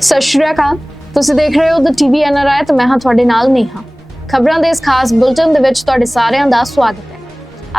ਸਤਿ ਸ਼੍ਰੀ ਅਕਾਲ। ਤੁਸੀਂ ਦੇਖ ਰਹੇ ਹੋ ਦ ਟੀਵੀ ਐਨਆਰਆਈ ਤੇ ਮੈਂ ਹਾਂ ਤੁਹਾਡੇ ਨਾਲ ਨੇਹਾ। ਖਬਰਾਂ ਦੇ ਇਸ ਖਾਸ ਬੁਲਟਨ ਦੇ ਵਿੱਚ ਤੁਹਾਡੇ ਸਾਰਿਆਂ ਦਾ ਸਵਾਗਤ ਹੈ।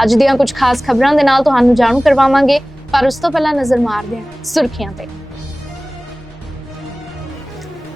ਅੱਜ ਦੀਆਂ ਕੁਝ ਖਾਸ ਖਬਰਾਂ ਦੇ ਨਾਲ ਤੁਹਾਨੂੰ ਜਾਣੂ ਕਰਵਾਵਾਂਗੇ, ਪਰ ਉਸ ਤੋਂ ਪਹਿਲਾਂ ਨਜ਼ਰ ਮਾਰਦੇ ਹਾਂ ਸੁਰਖੀਆਂ ਤੇ।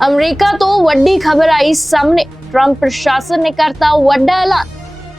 ਅਮਰੀਕਾ ਤੋਂ ਵੱਡੀ ਖਬਰ ਆਈ ਸਾਹਮਣੇ। ਟਰੰਪ ਪ੍ਰਸ਼ਾਸਨ ਨੇ ਕਰਤਾ ਵੱਡਾ ਐਲਾਨ।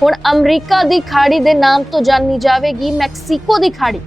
ਹੁਣ ਅਮਰੀਕਾ ਦੀ ਖਾੜੀ ਦੇ ਨਾਮ ਤੋਂ ਜਾਣੀ ਜਾਵੇਗੀ ਮੈਕਸੀਕੋ ਦੀ ਖਾੜੀ।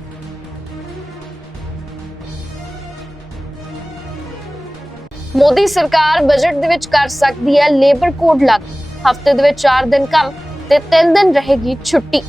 ਮੋਦੀ ਸਰਕਾਰ ਬਜਟ ਦੇ ਵਿੱਚ ਕਰ ਸਕਦੀ ਹੈ ਲੇਬਰ ਕੋਡ ਲਾਗੂ। ਹਫ਼ਤੇ ਦੇ ਵਿੱਚ 4 ਦਿਨ ਕੰਮ ਤੇ 3 ਦਿਨ ਰਹੇਗੀ ਛੁੱਟੀ।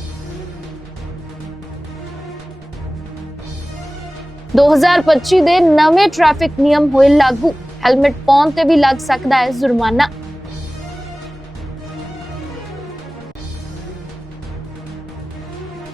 2025 ਦੇ ਨਵੇਂ ਟ੍ਰੈਫਿਕ ਨਿਯਮ ਹੋਏ ਲਾਗੂ। ਹੈਲਮਟ ਪਾਉਣ ਤੇ ਵੀ ਲੱਗ ਸਕਦਾ ਹੈ ਜੁਰਮਾਨਾ।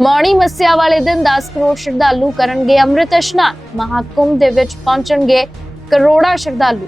ਮੌਣੀ ਮੱਸਿਆ ਵਾਲੇ ਦਿਨ 10 ਕਰੋੜ ਸ਼ਰਧਾਲੂ ਕਰਨਗੇ ਅੰਮ੍ਰਿਤ ਇਸ਼ਨਾਨ। ਮਹਾਕੁੰਭ ਦੇ ਵਿੱਚ ਪਹੁੰਚਣਗੇ ਕਰੋੜਾਂ ਸ਼ਰਧਾਲੂ।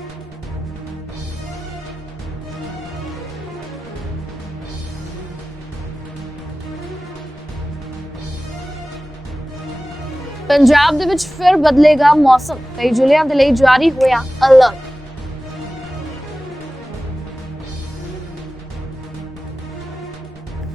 ਪੰਜਾਬ ਦੇ ਵਿੱਚ ਫਿਰ ਬਦਲੇਗਾ ਮੌਸਮ। ਕਈ ਜ਼ਿਲ੍ਹਿਆਂ ਦੇ ਲਈ ਜਾਰੀ ਹੋਇਆ ਅਲਰਟ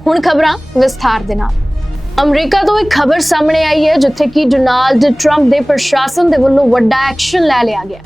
ਹੁਣ ਖਬਰਾਂ ਵਿਸਥਾਰ ਦੇ ਨਾਲ। ਅਮਰੀਕਾ ਤੋਂ ਇੱਕ ਖਬਰ ਸਾਹਮਣੇ ਆਈ ਹੈ, ਜਿੱਥੇ ਕਿ ਡੋਨਾਲਡ ਟਰੰਪ ਦੇ ਪ੍ਰਸ਼ਾਸਨ ਦੇ ਵੱਲੋਂ ਵੱਡਾ ਐਕਸ਼ਨ ਲੈ ਲਿਆ ਗਿਆ।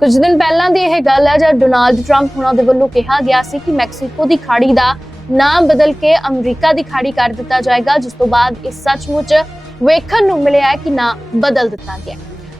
ਕੁਝ ਦਿਨ ਪਹਿਲਾਂ ਦੀ ਇਹ ਗੱਲ ਹੈ, ਜਦ ਡੋਨਾਲਡ ਟਰੰਪ ਉਹਨਾਂ ਦੇ ਵੱਲੋਂ ਕਿਹਾ ਗਿਆ ਸੀ ਕਿ ਮੈਕਸੀਕੋ ਦੀ ਖਾੜੀ ਦਾ ਨਾਮ ਬਦਲ ਕੇ ਅਮਰੀਕਾ ਦੀ ਖਾੜੀ ਕਰ ਦਿੱਤਾ ਜਾਏਗਾ, ਜਿਸ ਤੋਂ ਬਾਅਦ ਇਹ ਸੱਚਮੁੱਚ ਵੇਖਣ ਨੂੰ ਮਿਲਿਆ ਕਿ ਨਾਮ ਬਦਲ ਦਿੱਤਾ ਗਿਆ।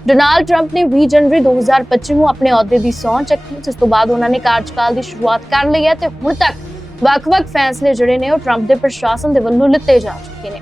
ਡੋਨਾਲਡ ਟਰੰਪ ਨੇ 20 ਜਨਵਰੀ 2025 ਨੂੰ ਆਪਣੇ ਅਹੁਦੇ ਦੀ ਸਹੁੰ ਚੱਕੀ ਜਿਸ ਤੋਂ ਬਾਅਦ ਉਹਨਾਂ ਨੇ ਕਾਰਜਕਾਲ ਦੀ ਸ਼ੁਰੂਆਤ ਕਰ ਲਈ ਹੈ ਤੇ ਹੁਣ ਤੱਕ ਵੱਖ-ਵੱਖ ਫੈਸਲੇ ਜਿਹੜੇ ਨੇ ਉਹ ਟਰੰਪ ਦੇ ਪ੍ਰਸ਼ਾਸਨ ਦੇ ਵੱਲੋਂ ਲਿੱਤੇ ਜਾ ਚੁੱਕੇ ਨੇ।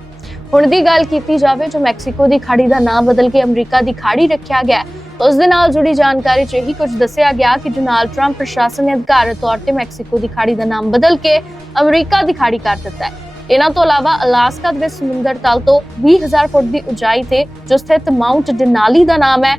ਹੁਣ ਦੀ ਗੱਲ ਕੀਤੀ ਜਾਵੇ ਜੋ ਮੈਕਸੀਕੋ ਦੀ ਖਾੜੀ ਦਾ ਨਾਮ ਬਦਲ ਕੇ ਅਮਰੀਕਾ ਦੀ ਖਾੜੀ ਰੱਖਿਆ ਗਿਆ ਹੈ, ਉਸ ਦੇ ਨਾਲ ਜੁੜੀ ਜਾਣਕਾਰੀ 'ਚ ਇਹੀ ਕੁਝ ਦੱਸਿਆ ਗਿਆ ਕਿ ਡੋਨਾਲਡ ਟਰੰਪ ਪ੍ਰਸ਼ਾਸਨ ਨੇ ਅਧਿਕਾਰਤ ਤੌਰ ਤੇ ਮੈਕਸੀਕੋ ਦੀ ਖਾੜੀ ਦਾ ਨਾਮ ਬਦਲ ਕੇ ਅਮਰੀਕਾ ਦੀ ਖਾੜੀ ਕਰ ਦਿੱਤਾ ਹੈ। ਇਹਨਾਂ ਤੋਂ ਇਲਾਵਾ ਅਲਾਸਕਾ ਦੇ ਵਿੱਚ ਸਮੁੰਦਰ ਤਲ ਤੋਂ 20000 ਫੁੱਟ ਦੀ ਉਚਾਈ ਤੇ ਜੋ ਸਥਿਤ ਮਾਉਂਟ ਡਿਨਾਲੀ ਦਾ ਨਾਮ ਹੈ,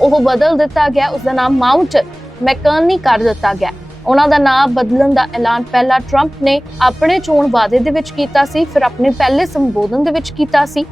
ਉਹ ਬਦਲ ਦਿੱਤਾ ਗਿਆ, ਉਸ ਦਾ ਨਾਮ ਮਾਉਂਟ ਮੈਕਰਨੀ ਕਰ ਦਿੱਤਾ ਗਿਆ। ਉਹਨਾਂ ਦਾ ਨਾਮ ਬਦਲਣ ਦਾ ਐਲਾਨ ਪਹਿਲਾਂ ਟਰੰਪ ਨੇ ਆਪਣੇ ਚੋਣ ਵਾਅਦੇ ਦੇ ਵਿੱਚ ਕੀਤਾ ਸੀ, ਫਿਰ ਆਪਣੇ ਪਹਿਲੇ ਸੰਬੋਧਨ ਦੇ ਵਿੱਚ ਕੀਤਾ ਸੀ।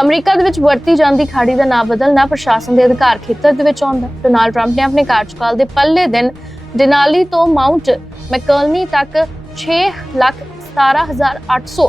ਅਮਰੀਕਾ ਦੇ ਵਿੱਚ ਵਰਤੀ ਜਾਂਦੀ ਖਾੜੀ ਦਾ ਨਾਮ ਬਦਲਣਾ ਪ੍ਰਸ਼ਾਸਨ ਦੇ ਅਧਿਕਾਰ ਖੇਤਰ ਦੇ ਵਿੱਚ ਆਉਂਦਾ। ਡੋਨਾਲਡ ਟਰੰਪ ਨੇ ਆਪਣੇ ਕਾਰਜਕਾਲ ਦੇ ਪਹਿਲੇ ਦਿਨ ਡਿਨਾਲੀ ਤੋਂ ਮਾਉਂਟ ਮੈਕਰਨੀ ਤੱਕ 6 ਲੱਖ 17800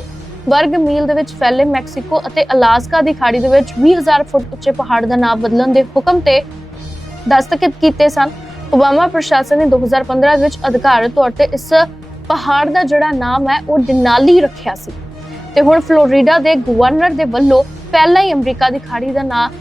ਵਰਗ ਮੀਲ ਦੇ ਵਿੱਚ ਫੈਲੇ ਮੈਕਸੀਕੋ ਅਤੇ ਅਲਾਸਕਾ ਦੀ ਖਾੜੀ ਦੇ ਵਿੱਚ 20000 ਫੁੱਟ ਉੱਚੇ ਪਹਾੜ ਦਾ ਨਾਮ ਬਦਲਣ ਦੇ ਹੁਕਮ ਤੇ ਦਸਤਖਤ ਕੀਤੇ ਸਨ। ਓਬਾਮਾ ਪ੍ਰਸ਼ਾਸਨ ਨੇ 2015 ਵਿੱਚ ਅਧਿਕਾਰਤ ਤੌਰ ਤੇ ਇਸ ਪਹਾੜ ਦਾ ਜਿਹੜਾ ਨਾਮ ਹੈ, ਉਹ ਡਿਨਾਲੀ ਰੱਖਿਆ ਸੀ। ਤੇ ਹੁਣ ਫਲੋਰੀਡਾ ਦੇ ਗਵਰਨਰ ਦੇ ਵੱਲੋਂ ਪਹਿਲਾਂ ਹੀ ਅਮਰੀਕਾ ਦੀ ਖਾੜੀ ਦਾ ਨਾਮ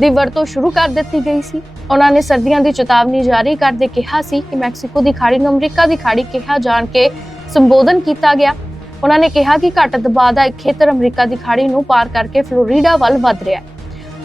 ਦੀ ਵਰਤੋਂ ਸ਼ੁਰੂ ਕਰ ਦਿੱਤੀ ਗਈ ਸੀ। ਉਹਨਾਂ ਨੇ ਸਰਦੀਆਂ ਦੀ ਚੇਤਾਵਨੀ ਜਾਰੀ ਕਰਦੇ ਕਿਹਾ ਸੀ ਕਿ ਮੈਕਸੀਕੋ ਦੀ ਖਾੜੀ ਨੂੰ ਅਮਰੀਕਾ ਦੀ ਖਾੜੀ ਕਿਹਾ ਜਾਣ ਕੇ ਸੰਬੋਧਨ ਕੀਤਾ ਗਿਆ। ਉਹਨਾਂ ਨੇ ਕਿਹਾ ਕਿ ਘੱਟ ਦਬਾਅ ਦਾ ਖੇਤਰ ਅਮਰੀਕਾ ਦੀ ਖਾੜੀ ਨੂੰ ਪਾਰ ਕਰਕੇ ਫਲੋਰੀਡਾ ਵੱਲ ਵਧ ਰਿਹਾ ਹੈ।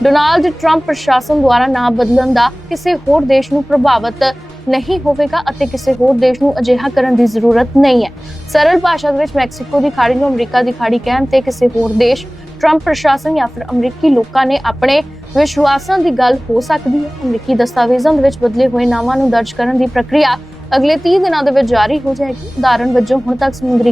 ਡੋਨਾਲਡ ਟਰੰਪ ਪ੍ਰਸ਼ਾਸਨ ਦੁਆਰਾ ਨਾਮ ਬਦਲਣ ਦਾ ਕਿਸੇ ਹੋਰ ਦੇਸ਼ ਨੂੰ ਪ੍ਰਭਾਵਿਤ ਨਹੀਂ ਹੋਵੇਗਾ ਅਤੇ ਕਿਸੇ ਹੋਰ ਦੇਸ਼ ਨੂੰ ਅਜਿਹਾ ਕਰਨ ਦੀ ਜ਼ਰੂਰਤ ਨਹੀਂ ਹੈ। ਸਰਲ ਭਾਸ਼ਾ ਵਿੱਚ ਮੈਕਸੀਕੋ ਦੀ ਖਾੜੀ ਨੂੰ ਅਮਰੀਕਾ ਦੀ ਖਾੜੀ ਕਹਿਣ ਤੇ ਕਿਸੇ ਹੋਰ ਦੇਸ਼, ਟਰੰਪ ਪ੍ਰਸ਼ਾਸਨ ਜਾਂ ਫਿਰ ਅਮਰੀਕੀ ਲੋਕਾਂ ਨੇ ਆਪਣੇ ਵਿਸ਼ਵਾਸਾਂ ਦੀ ਗੱਲ ਹੋ ਸਕਦੀ ਹੈ। ਅਮਰੀਕੀ ਦਸਤਾਵੇਜ਼ਾਂ ਦੇ ਵਿੱਚ ਬਦਲੇ ਹੋਏ ਨਾਵਾਂ ਨੂੰ ਦਰਜ ਕਰਨ ਦੀ ਪ੍ਰਕਿਰਿਆ ਅਗਲੇ 30 ਦਿਨਾਂ ਦੇ ਵਿੱਚ ਜਾਰੀ ਹੋ ਜਾਏਗੀ। ਉਦਾਹਰਣ ਵਜੋਂ, ਹੁਣ ਤੱਕ ਸਮੁੰਦਰੀ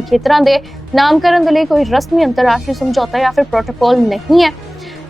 ਖੇਤਰਾਂ ਦੇ ਨਾਮਕਰਨ ਦੇ ਲਈ ਕੋਈ ਰਸਮੀ ਅੰਤਰਰਾਸ਼ਟਰੀ ਸਮਝੌਤਾ ਜਾਂ ਫਿਰ ਪ੍ਰੋਟੋਕਾਲ ਨਹੀਂ ਹੈ।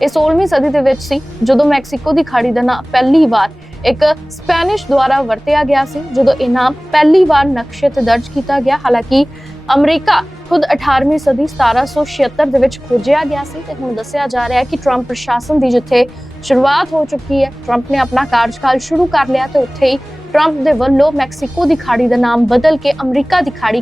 ਇਹ 16ਵੀਂ ਸਦੀ ਦੇ ਵਿੱਚ ਸੀ, ਜਦੋਂ ਮੈਕਸੀਕੋ ਦੀ ਖਾੜੀ ਦਾ ਨਾਮ ਪਹਿਲੀ ਵਾਰ ਇੱਕ ਸਪੈਨਿਸ਼ ਦੁਆਰਾ ਵਰਤਿਆ ਗਿਆ ਸੀ, ਜਦੋਂ ਇਹ ਨਾਮ ਪਹਿਲੀ ਵਾਰ ਨਕਸ਼ੇ ਤੇ ਦਰਜ ਕੀਤਾ ਗਿਆ। ਹਾਲਾਂਕਿ, ਅਮਰੀਕਾ ਖੁਦ 18ਵੀਂ ਸਦੀ 1776 ਦੇ ਵਿੱਚ ਖੋਜਿਆ ਗਿਆ ਸੀ ਤੇ ਹੁਣ ਦੱਸਿਆ ਜਾ ਰਿਹਾ ਹੈ ਕਿ ਟਰੰਪ ਪ੍ਰਸ਼ਾਸਨ ਦੀ ਜਿੱਥੇ ਸ਼ੁਰੂਆਤ ਹੋ ਚੁੱਕੀ ਹੈ ਟਰੰਪ ਨੇ ਆਪਣਾ ਕਾਰਜਕਾਲ ਸ਼ੁਰੂ ਕਰ ਲਿਆ ਤੇ ਉੱਥੇ ਹੀ ਟਰੰਪ ਦੇ ਵੱਲੋਂ ਮੈਕਸੀਕੋ ਦੀ ਖਾੜੀ ਦਾ ਨਾਮ ਬਦਲ ਕੇ ਅਮਰੀਕਾ ਦੀ ਖਾੜੀ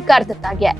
ਕਰ ਦਿੱਤਾ ਗਿਆ ਹੈ।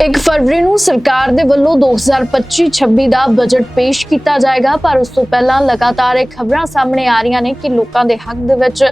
1 ਫਰਵਰੀ ਨੂੰ ਸਰਕਾਰ ਦੇ ਵੱਲੋਂ 2025-26 ਦਾ ਬਜਟ ਪੇਸ਼ ਕੀਤਾ ਜਾਏਗਾ, ਪਰ ਉਸ ਤੋਂ ਪਹਿਲਾਂ ਲਗਾਤਾਰ ਇਹ ਖਬਰਾਂ ਸਾਹਮਣੇ ਆ ਰਹੀਆਂ ਨੇ ਕਿ ਲੋਕਾਂ ਦੇ ਹੱਕ ਦੇ ਵਿੱਚ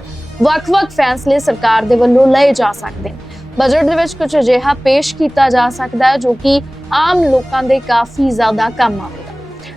ਵੱਖ-ਵੱਖ ਫੈਸਲੇ ਸਰਕਾਰ ਦੇ ਵੱਲੋਂ ਲਏ ਜਾ ਸਕਦੇ ਨੇ। ਬਜਟ ਦੇ ਵਿੱਚ ਕੁਝ ਅਜਿਹਾ ਪੇਸ਼ ਕੀਤਾ ਜਾ ਸਕਦਾ ਹੈ, ਜੋ ਕਿ ਆਮ ਲੋਕਾਂ ਦੇ ਕਾਫੀ ਜ਼ਿਆਦਾ ਕੰਮ ਆਵੇਗਾ।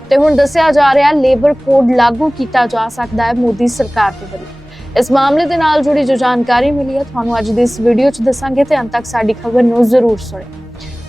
ਤੇ ਹੁਣ ਦੱਸਿਆ ਜਾ ਰਿਹਾ, ਲੇਬਰ ਕੋਡ ਲਾਗੂ ਕੀਤਾ ਜਾ ਸਕਦਾ ਹੈ ਮੋਦੀ ਸਰਕਾਰ ਦੇ ਵੱਲੋਂ। ਇਸ ਮਾਮਲੇ ਦੇ ਨਾਲ ਜੁੜੀ ਜੋ ਜਾਣਕਾਰੀ ਮਿਲੀ ਹੈ, ਤੁਹਾਨੂੰ ਅੱਜ ਦੀ ਇਸ ਵੀਡੀਓ 'ਚ ਦੱਸਾਂਗੇ ਤੇ ਅੰਤ ਤੱਕ ਸਾਡੀ ਖਬਰ ਨੂੰ ਜ਼ਰੂਰ ਸੁਣਿਓ।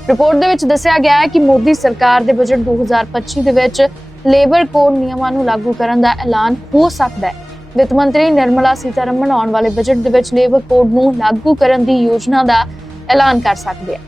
ਰਿਪੋਰਟ ਦੇ ਵਿੱਚ ਦੱਸਿਆ ਗਿਆ ਹੈ ਕਿ ਮੋਦੀ ਸਰਕਾਰ ਦੇ ਬਜਟ 2025 ਦੇ ਵਿੱਚ ਲੇਬਰ ਕੋਡ ਨਿਯਮਾਂ ਨੂੰ ਲਾਗੂ ਕਰਨ ਦਾ ਐਲਾਨ ਹੋ ਸਕਦਾ ਹੈ। ਵਿੱਤ ਮੰਤਰੀ ਨਿਰਮਲਾ ਸੀਤਾਰਮਨ ਆਉਣ ਵਾਲੇ ਬਜਟ ਦੇ ਵਿੱਚ ਲੇਬਰ ਕੋਡ ਨੂੰ ਲਾਗੂ ਕਰਨ ਦੀ ਯੋਜਨਾ ਦਾ ਐਲਾਨ ਕਰ ਸਕਦੇ ਹੈ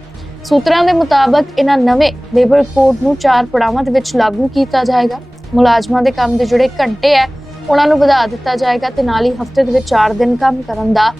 ਸੂਤਰਾਂ ਦੇ ਮੁਤਾਬਕ ਇਹਨਾਂ ਨਵੇਂ ਲੇਬਰ ਕੋਡ ਨੂੰ ਚਾਰ ਪੜਾਵਾਂ ਦੇ ਵਿੱਚ ਲਾਗੂ ਕੀਤਾ ਜਾਏਗਾ। ਮੁਲਾਜ਼ਮਾਂ ਦੇ ਕੰਮ ਦੇ ਜਿਹੜੇ ਘੰਟੇ ਹੈ ਉਹਨਾਂ ਨੂੰ ਵਧਾ ਦਿੱਤਾ ਜਾਏਗਾ ਤੇ ਨਾਲ ਹੀ ਹਫ਼ਤੇ ਦੇ ਵਿੱਚ 4 ਦਿਨ ਕੰਮ ਕਰਨ ਦਾ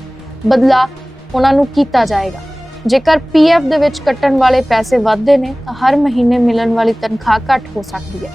ਬਦਲਾ ਉਹਨਾਂ ਨੂੰ ਕੀਤਾ ਜਾਏਗਾ। ਜੇਕਰ ਪੀਐਫ ਦੇ ਵਿੱਚ ਕੱਟਣ ਵਾਲੇ ਪੈਸੇ ਵੱਧਦੇ ਨੇ, ਤਾਂ ਹਰ ਮਹੀਨੇ ਮਿਲਣ ਵਾਲੀ ਤਨਖਾਹ ਘੱਟ ਹੋ ਸਕਦੀ ਹੈ।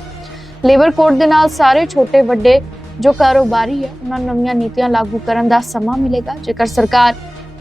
ਲੇਬਰ ਕੋਡ ਦੇ ਨਾਲ ਸਾਰੇ ਛੋਟੇ ਵੱਡੇ ਜੋ ਕਾਰੋਬਾਰੀ ਹੈ, ਉਹਨਾਂ ਨੂੰ ਨਵੀਆਂ ਨੀਤੀਆਂ ਲਾਗੂ ਕਰਨ ਦਾ ਸਮਾਂ ਮਿਲੇਗਾ। ਜੇਕਰ ਸਰਕਾਰ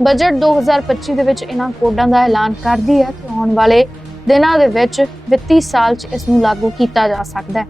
ਬਜਟ 2025 ਦੇ ਵਿੱਚ ਇਹਨਾਂ ਕੋਡਾਂ ਦਾ ਐਲਾਨ ਕਰਦੀ ਹੈ, ਤੇ ਆਉਣ ਵਾਲੇ ਦਿਨਾਂ ਦੇ ਵਿੱਚ ਵਿੱਤੀ ਸਾਲ 'ਚ ਇਸ ਨੂੰ ਲਾਗੂ ਕੀਤਾ ਜਾ ਸਕਦਾ ਹੈ।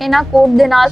ਇਹਨਾਂ ਕੋਡ ਦੇ ਨਾਲ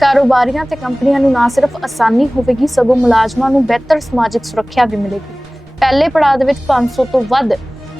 ਕਾਰੋਬਾਰੀਆਂ ਤੇ ਕੰਪਨੀਆਂ ਨੂੰ ਨਾ ਸਿਰਫ ਆਸਾਨੀ ਹੋਵੇਗੀ, ਸਗੋਂ ਮੁਲਾਜ਼ਮਾਂ ਨੂੰ ਬਿਹਤਰ ਸਮਾਜਿਕ ਸੁਰੱਖਿਆ ਵੀ ਮਿਲੇਗੀ। ਪਹਿਲੇ ਪੜਾਅ ਦੇ ਵਿੱਚ 500 ਤੋਂ ਵੱਧ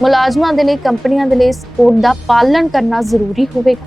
ਮੁਲਾਜ਼ਮਾਂ ਦੇ ਲਈ ਕੰਪਨੀਆਂ ਦੇ ਲਈ ਇਸ ਕੋਡ ਦਾ ਪਾਲਣ ਕਰਨਾ ਜ਼ਰੂਰੀ ਹੋਵੇਗਾ।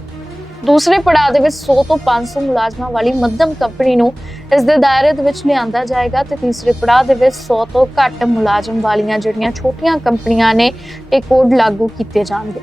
ਦੂਸਰੇ ਪੜਾਅ ਦੇ ਵਿੱਚ 100 ਤੋਂ 500 ਮੁਲਾਜ਼ਮਾਂ ਵਾਲੀ ਮੱਧਮ ਕੰਪਨੀ ਨੂੰ ਇਸ ਦੇ ਦਾਇਰੇ ਦੇ ਵਿੱਚ ਲਿਆਂਦਾ ਜਾਏਗਾ ਤੇ ਤੀਸਰੇ ਪੜਾਅ ਦੇ ਵਿੱਚ 100 ਤੋਂ ਘੱਟ ਮੁਲਾਜ਼ਮ ਵਾਲੀਆਂ ਜਿਹੜੀਆਂ ਛੋਟੀਆਂ ਕੰਪਨੀਆਂ ਨੇ, ਇਹ ਕੋਡ ਲਾਗੂ ਕੀਤੇ ਜਾਣਗੇ।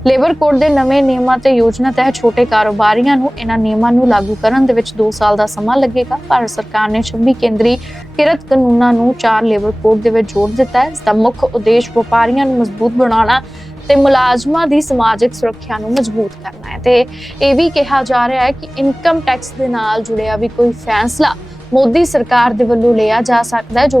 ਲੇਬਰ ਕੋਡ ਦੇ ਨਵੇਂ ਨਿਯਮਾਂ ਤੇ ਯੋਜਨਾ ਤਹਿਤ ਛੋਟੇ ਕਾਰੋਬਾਰੀਆਂ ਨੂੰ ਇਹਨਾਂ ਨਿਯਮਾਂ ਨੂੰ ਲਾਗੂ ਕਰਨ ਦੇ ਵਿੱਚ 2 ਸਾਲ ਦਾ ਸਮਾਂ ਲੱਗੇਗਾ। ਭਾਰਤ ਸਰਕਾਰ ਨੇ 26 ਕੇਂਦਰੀ ਕਿਰਤ ਕਾਨੂੰਨਾਂ ਨੂੰ ਚਾਰ ਲੇਬਰ ਕੋਡ ਦੇ ਵਿੱਚ ਜੋੜ ਦਿੱਤਾ ਹੈ। ਇਸ ਦਾ ਮੁੱਖ ਉਦੇਸ਼ ਵਪਾਰੀਆਂ ਨੂੰ ਮਜ਼ਬੂਤ ਬਣਾਉਣਾ ਤੇ ਮੁਲਾਜ਼ਮਾਂ ਦੀ ਸਮਾਜਿਕ ਸੁਰੱਖਿਆ ਨੂੰ ਮਜ਼ਬੂਤ ਕਰਨਾ ਹੈ। ਤੇ ਇਹ ਵੀ ਕਿਹਾ ਜਾ ਰਿਹਾ ਹੈ ਕਿ ਇਨਕਮ ਟੈਕਸ ਦੇ ਨਾਲ ਜੁੜਿਆ ਵੀ ਕੋਈ ਫੈਸਲਾ ਮੋਦੀ ਸਰਕਾਰ ਦੇ ਵੱਲੋਂ ਲਿਆ ਜਾ ਸਕਦਾ ਹੈ, ਜੋ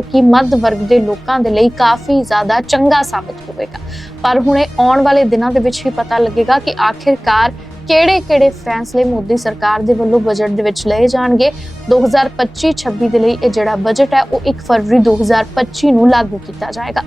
ਕਿ ਮੱਧ ਵਰਗ ਦੇ ਲੋਕਾਂ ਦੇ ਲਈ ਕਾਫੀ ਜ਼ਿਆਦਾ ਚੰਗਾ ਸਾਬਤ ਹੋਵੇਗਾ। ਪਰ ਹੁਣੇ ਆਉਣ ਵਾਲੇ ਦਿਨਾਂ ਦੇ ਵਿੱਚ ਹੀ ਪਤਾ ਲੱਗੇਗਾ ਕਿ ਆਖਿਰਕਾਰ ਕਿਹੜੇ-ਕਿਹੜੇ ਫੈਸਲੇ ਮੋਦੀ ਸਰਕਾਰ ਦੇ ਵੱਲੋਂ ਬਜਟ ਦੇ ਵਿੱਚ ਲਏ ਜਾਣਗੇ। 2025-26 ਦੇ ਲਈ ਇਹ ਜਿਹੜਾ ਬਜਟ ਹੈ, ਉਹ 1 ਫਰਵਰੀ 2025 ਨੂੰ ਲਾਗੂ ਕੀਤਾ ਜਾਏਗਾ।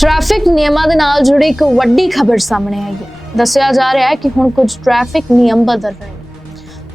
ਟ੍ਰੈਫਿਕ ਨਿਯਮਾਂ ਦੇ ਨਾਲ ਜੁੜੀ ਇੱਕ ਵੱਡੀ ਖਬਰ ਸਾਹਮਣੇ ਆਈ ਹੈ। ਦੱਸਿਆ ਜਾ ਰਿਹਾ ਹੈ ਕਿ ਹੁਣ ਕੁਝ ਟ੍ਰੈਫਿਕ ਨਿਯਮ ਬਦਲ ਰਹੇ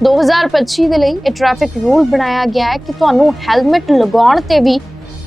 2025 ਦੇ ਲਈ ਇਹ ਟ੍ਰੈਫਿਕ ਰੂਲ ਬਣਾਇਆ ਗਿਆ ਹੈ ਕਿ ਤੁਹਾਨੂੰ ਹੈਲਮਟ ਲਗਾਉਣ ਤੇ ਵੀ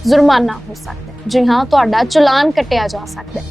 ਜੁਰਮਾਨਾ ਹੋ ਸਕਦਾ ਹੈ। ਜੀ ਹਾਂ, ਤੁਹਾਡਾ ਚਲਾਨ ਕੱਟਿਆ ਜਾ ਸਕਦਾ ਹੈ।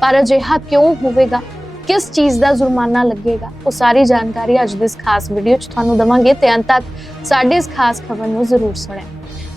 ਪਰ ਅਜਿਹਾ ਕਿਉਂ ਹੋਵੇਗਾ? ਕਿਸ ਚੀਜ਼ ਦਾ ਜੁਰਮਾਨਾ ਲੱਗੇਗਾ? ਉਹ ਸਾਰੀ ਜਾਣਕਾਰੀ ਅੱਜ ਦੇ ਇਸ ਖਾਸ ਵੀਡੀਓ 'ਚ ਤੁਹਾਨੂੰ ਦਵਾਂਗੇ। ਤੇ ਅੰਤ ਤੱਕ ਸਾਡੀ ਇਸ ਖਾਸ ਖਬਰ ਨੂੰ ਜ਼ਰੂਰ ਸੁਣਿਆ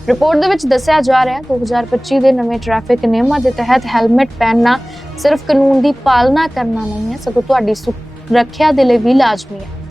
ਰਿਪੋਰਟ ਦੇ ਵਿੱਚ ਦੱਸਿਆ ਜਾ ਰਿਹਾ ਹੈ 2025 ਦੇ ਨਵੇਂ ਟ੍ਰੈਫਿਕ ਨਿਯਮਾਂ ਦੇ ਤਹਿਤ ਹੈਲਮਟ ਪਹਿਨਣਾ ਸਿਰਫ ਕਾਨੂੰਨ ਦੀ ਪਾਲਣਾ ਕਰਨਾ ਨਹੀਂ ਹੈ, ਸਗੋਂ ਤੁਹਾਡੀ ਸੁਰੱਖਿਆ ਦੇ ਲਈ ਵੀ ਲਾਜ਼ਮੀ ਹੈ।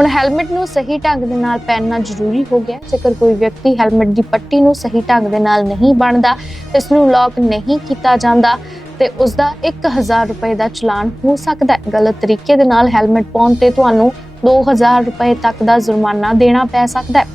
ਹੁਣ ਹੈਲਮਟ ਨੂੰ ਸਹੀ ਢੰਗ ਦੇ ਨਾਲ ਪਹਿਨਣਾ ਜ਼ਰੂਰੀ ਹੋ ਗਿਆ ਜੇਕਰ ਕੋਈ ਵਿਅਕਤੀ ਹੈਲਮਟ ਦੀ ਪੱਟੀ ਨੂੰ ਸਹੀ ਢੰਗ ਦੇ ਨਾਲ ਨਹੀਂ ਬਣਦਾ, ਇਸ ਨੂੰ ਲੌਕ ਨਹੀਂ ਕੀਤਾ ਜਾਂਦਾ, ਤੇ ਉਸ ਦਾ 1000 ਰੁਪਏ ਦਾ ਚਲਾਨ ਹੋ ਸਕਦਾ ਹੈ। ਗਲਤ ਤਰੀਕੇ ਦੇ ਨਾਲ ਹੈਲਮਟ ਪਾਉਣ ਤੇ ਤੁਹਾਨੂੰ 2000 ਰੁਪਏ ਤੱਕ ਦਾ ਜੁਰਮਾਨਾ ਦੇਣਾ ਪੈ ਸਕਦਾ ਹੈ।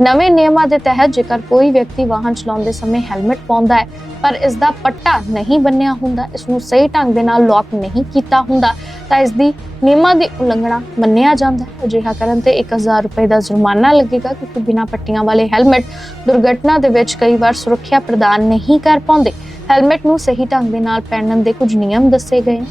ਨਵੇਂ ਨਿਯਮਾਂ ਦੇ ਤਹਿਤ ਜੇਕਰ ਕੋਈ ਵਿਅਕਤੀ ਵਾਹਨ ਚਲਾਉਂਦੇ ਸਮੇਂ ਹੈਲਮਟ ਪਾਉਂਦਾ ਹੈ, ਪਰ ਇਸ ਦਾ ਪੱਟਾ ਨਹੀਂ ਬੰਨਿਆ ਹੁੰਦਾ ਇਸ ਨੂੰ ਸਹੀ ਢੰਗ ਦੇ ਨਾਲ ਲੌਕ ਨਹੀਂ ਕੀਤਾ ਹੁੰਦਾ, ਤਾਂ ਇਸ ਦੀ ਨਿਯਮਾਂ ਦੀ ਉਲੰਘਣਾ ਮੰਨਿਆ ਜਾਂਦਾ ਹੈ। ਅਜਿਹਾ ਕਰਨ ਤੇ 1000 ਰੁਪਏ ਦਾ ਜੁਰਮਾਨਾ ਲੱਗੇਗਾ, ਕਿਉਂਕਿ ਬਿਨਾਂ ਪੱਟੀਆਂ ਵਾਲੇ ਹੈਲਮਟ ਦੁਰਘਟਨਾ ਦੇ ਵਿੱਚ ਕਈ ਵਾਰ ਸੁਰੱਖਿਆ ਪ੍ਰਦਾਨ ਨਹੀਂ ਕਰ ਪਾਉਂਦੇ। ਹੈਲਮਟ ਨੂੰ ਸਹੀ ਢੰਗ ਦੇ ਨਾਲ ਪਹਿਨਣ ਦੇ ਕੁਝ ਨਿਯਮ ਦੱਸੇ ਗਏ ਨੇ।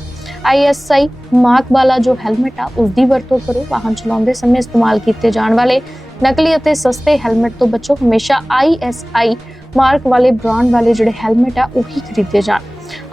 ਆਈਐਸਆਈ ਮਾਰਕ ਵਾਲਾ ਜੋ ਹੈਲਮਟ ਆ ਉਸ ਦੀ ਵਰਤੋਂ ਕਰੋ। ਵਾਹਨ ਚਲਾਉਂਦੇ ਸਮੇਂ ਇਸਤੇਮਾਲ ਕੀਤੇ ਜਾਣ ਵਾਲੇ ਨਕਲੀ ਅਤੇ ਸਸਤੇ ਹੈਲਮਟ ਤੋਂ ਬਚੋ। ਹਮੇਸ਼ਾ ਆਈਐਸਆਈ ਮਾਰਕ ਵਾਲੇ, ਬ੍ਰਾਂਡ ਵਾਲੇ ਜਿਹੜੇ ਹੈਲਮਟ ਆ, ਉਹੀ ਖਰੀਦੇ ਜਾਣ।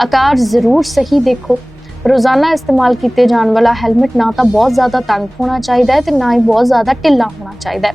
ਆਕਾਰ ਜ਼ਰੂਰ ਸਹੀ ਦੇਖੋ। ਰੋਜ਼ਾਨਾ ਇਸਤੇਮਾਲ ਕੀਤੇ ਜਾਣ ਵਾਲਾ ਹੈਲਮਟ ਨਾ ਤਾਂ ਬਹੁਤ ਜ਼ਿਆਦਾ ਤੰਗ ਹੋਣਾ ਚਾਹੀਦਾ ਹੈ ਤੇ ਨਾ ਹੀ ਬਹੁਤ ਜ਼ਿਆਦਾ ਢਿੱਲਾ ਹੋਣਾ ਚਾਹੀਦਾ ਹੈ।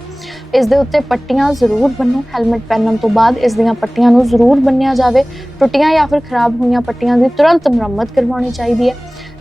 ਇਸ ਦੇ ਉੱਤੇ ਪੱਟੀਆਂ ਜ਼ਰੂਰ ਬੰਨੋ, ਹੈਲਮਟ ਪਹਿਨਣ ਤੋਂ ਬਾਅਦ ਇਸ ਦੀਆਂ ਪੱਟੀਆਂ ਨੂੰ ਜ਼ਰੂਰ ਬੰਨਿਆ ਜਾਵੇ। ਟੁੱਟੀਆਂ ਜਾਂ ਫਿਰ ਖਰਾਬ ਹੋਈਆਂ ਪੱਟੀਆਂ ਦੀ ਤੁਰੰਤ ਮੁਰੰਮਤ ਕਰਵਾਉਣੀ ਚਾਹੀਦੀ ਹੈ।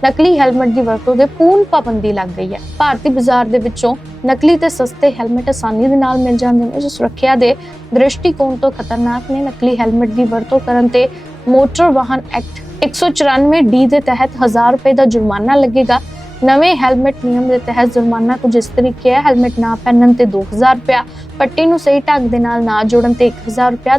ਨਕਲੀ ਹੈਲਮਟ ਦੀ ਵਰਤੋਂ ਤੇ ਪੂਰਨ ਪਾਬੰਦੀ ਲੱਗ ਗਈ ਹੈ। ਭਾਰਤੀ ਬਾਜ਼ਾਰ ਦੇ ਵਿੱਚੋਂ ਨਕਲੀ ਤੇ ਸਸਤੇ ਹੈਲਮਟ ਆਸਾਨੀ ਦੇ ਨਾਲ ਮਿਲ ਜਾਂਦੇ ਨੇ, ਜੋ ਸੁਰੱਖਿਆ ਦੇ ਦ੍ਰਿਸ਼ਟੀਕੋਣ ਤੋਂ ਖਤਰਨਾਕ ਨੇ। ਨਕਲੀ ਹੈਲਮਟ ਦੀ ਵਰਤੋਂ ਕਰਨ ਤੇ ਮੋਟਰ ਵਾਹਨ ਐਕਟ 194 ਡੀ ਦੇ ਤਹਿਤ 1000 ਰੁਪਏ ਦਾ ਜੁਰਮਾਨਾ ਲੱਗੇਗਾ। ਨਵੇਂ ਹੈਲਮਟ ਨਿਯਮ ਦੇ ਤਹਿਤ ਜੁਰਮਾਨਾ ਕੁਝ ਇਸ ਤਰੀਕੇ ਹੈ, ਹੈਲਮਟ ਨਾ ਪਹਿਨਣ ਤੇ 2000 ਰੁਪਇਆ, ਪੱਟੀ ਨੂੰ ਸਹੀ ਢੰਗ ਦੇ ਨਾਲ ਨਾ ਜੋੜਨ ਤੇ 1000 ਰੁਪਇਆ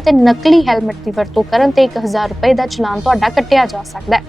ਤੇ ਨਕਲੀ ਹੈਲਮਟ ਦੀ ਵਰਤੋਂ ਕਰਨ ਤੇ 1000 ਰੁਪਏ ਦਾ ਚਲਾਨ ਤੁਹਾਡਾ ਕੱਟਿਆ ਜਾ ਸਕਦਾ ਹੈ।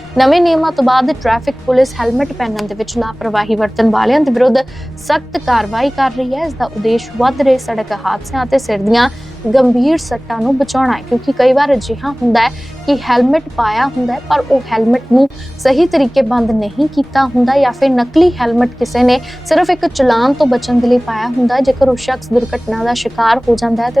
ਨਵੇਂ ਨਿਯਮਾਂ ਤੋਂ ਬਾਅਦ ਟ੍ਰੈਫਿਕ ਪੁਲਿਸ ਹੈਲਮਟ ਪਹਿਨਣ ਦੇ ਵਿੱਚ ਲਾਪਰਵਾਹੀ ਵਰਤਣ ਵਾਲਿਆਂ ਦੇ ਵਿਰੁੱਧ ਸਖਤ ਕਾਰਵਾਈ ਕਰ ਰਹੀ ਹੈ। ਇਸ ਦਾ ਉਦੇਸ਼ ਵੱਧ ਰਹੇ ਸੜਕ ਹਾਦਸਿਆਂ ਅਤੇ ਸਿਰ ਦੀਆਂ ਗੰਭੀਰ ਸੱਟਾਂ ਨੂੰ ਬਚਾਉਣਾ ਹੈ, ਕਿਉਂਕਿ ਕਈ ਵਾਰ ਅਜਿਹਾ ਹੁੰਦਾ ਹੈ ਕਿ ਹੈਲਮਟ ਪਾਇਆ ਹੁੰਦਾ ਹੈ, ਪਰ ਉਹ ਹੈਲਮਟ ਨੂੰ ਸਹੀ ਤਰੀਕੇ ਬੰਦ ਨਹੀਂ ਕੀਤਾ ਹੁੰਦਾ ਜਾਂ ਫਿਰ ਨਕਲੀ ਹੈਲਮਟ ਕਿਸੇ ਨੇ ਸਿਰਫ ਇੱਕ ਚਲਾਨ ਤੋਂ ਬਚਣ ਦੇ ਲਈ ਪਾਇਆ ਹੁੰਦਾ ਹੈ। ਜੇਕਰ ਉਹ ਸ਼ਖਸ ਦੁਰਘਟਨਾ ਦਾ ਸ਼ਿਕਾਰ ਹੋ ਜਾਂਦਾ ਹੈ ਤੇ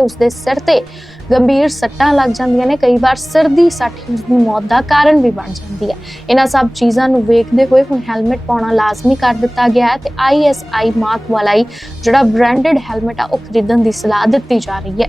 ਉਸਦੇ ਸਿਰ ਤੇ ਗੰਭੀਰ ਸੱਟਾਂ ਲੱਗ ਜਾਂਦੀਆਂ ਨੇ, ਕਈ ਵਾਰ ਸਿਰ ਦੀ ਸੱਟ ਹੀ ਉਸਦੀ ਮੌਤ ਦਾ ਕਾਰਨ ਵੀ ਬਣ ਜਾਂਦੀ ਹੈ। ਇਹਨਾਂ ਸਭ ਚੀਜ਼ਾਂ ਨੂੰ ਵੇਖਦੇ ਹੋਏ ਹੁਣ ਹੈਲਮਟ ਪਾਉਣਾ ਲਾਜ਼ਮੀ ਕਰ ਦਿੱਤਾ ਗਿਆ ਹੈ ਤੇ ISI ਮਾਰਕ ਵਾਲਾ ਹੀ ਜਿਹੜਾ ਬ੍ਰਾਂਡਡ ਹੈਲਮਟ ਆ, ਉਹ ਖਰੀਦਣ ਦੀ ਸਲਾਹ ਦਿੱਤੀ ਜਾ ਰਹੀ ਹੈ।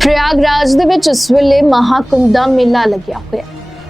ਪ੍ਰਯਾਗਰਾਜ ਦੇ ਵਿੱਚ ਇਸ ਵੇਲੇ ਮਹਾਕੁੰਭ ਦਾ ਮੇਲਾ ਲੱਗਿਆ ਹੋਇਆ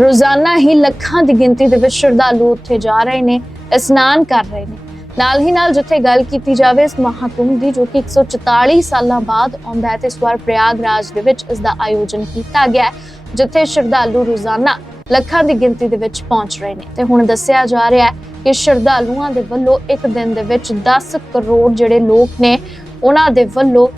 ਰੋਜ਼ਾਨਾ ਹੀ ਲੱਖਾਂ ਦੀ ਗਿਣਤੀ ਦੇ ਵਿੱਚ ਸ਼ਰਧਾਲੂ ਉੱਥੇ ਜਾ ਰਹੇ ਨੇ, ਇਸ਼ਨਾਨ ਕਰ ਰਹੇ ਨੇ। ਨਾਲ ਹੀ ਨਾਲ ਜਿੱਥੇ ਗੱਲ ਕੀਤੀ ਜਾਵੇ ਇਸ ਮਹਾਕੁੰਭ ਦੀ, ਜੋ ਕਿ 144 ਸਾਲਾਂ ਬਾਅਦ ਆਉਂਦਾ ਹੈ, ਤੇ ਇਸ ਵਾਰ ਪ੍ਰਯਾਗਰਾਜ ਦੇ ਵਿੱਚ ਇਸ ਦਾ ਆਯੋਜਨ ਕੀਤਾ ਗਿਆ ਹੈ, ਜਿੱਥੇ ਸ਼ਰਧਾਲੂ ਰੋਜ਼ਾਨਾ ਲੱਖਾਂ ਦੀ ਗਿਣਤੀ ਦੇ ਵਿੱਚ ਪਹੁੰਚ ਰਹੇ ਨੇ। ਤੇ ਹੁਣ ਦੱਸਿਆ ਜਾ ਰਿਹਾ ਹੈ ਕਿ ਸ਼ਰਧਾਲੂਆਂ ਦੇ ਵੱਲੋਂ ਇੱਕ ਦਿਨ ਦੇ ਵਿੱਚ 10 ਕਰੋੜ ਜਿਹੜੇ ਲੋਕ ਨੇ, ਉਹਨਾਂ ਦੇ ਵੱਲੋਂ